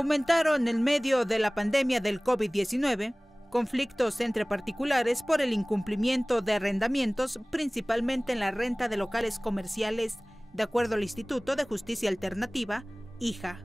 aumentaron en medio de la pandemia del COVID-19 conflictos entre particulares por el incumplimiento de arrendamientos, principalmente en la renta de locales comerciales, de acuerdo al Instituto de Justicia Alternativa, IJA.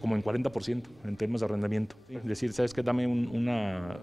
Como en 40% en temas de arrendamiento. Es decir, ¿sabes qué? Dame un, una,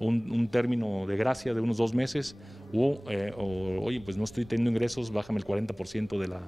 un, término de gracia de unos dos meses o, eh, oye, pues no estoy teniendo ingresos, bájame el 40% de la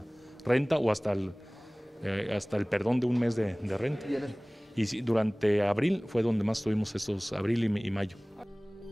renta o hasta el, eh, hasta el perdón de un mes de, de renta. Y durante abril fue donde más tuvimos estos, abril y, mayo.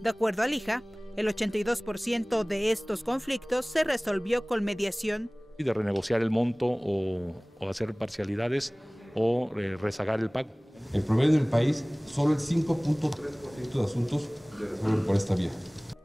De acuerdo al IJA, el 82% de estos conflictos se resolvió con mediación. Y de renegociar el monto o, hacer parcialidades o eh, rezagar el pago. El promedio del país, solo el 5.3% de asuntos se resuelven por esta vía.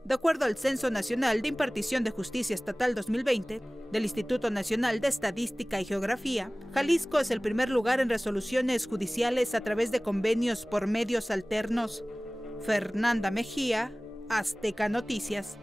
De acuerdo al Censo Nacional de Impartición de Justicia Estatal 2020 del Instituto Nacional de Estadística y Geografía, Jalisco es el primer lugar en resoluciones judiciales a través de convenios por medios alternos. Fernanda Mejía, Azteca Noticias.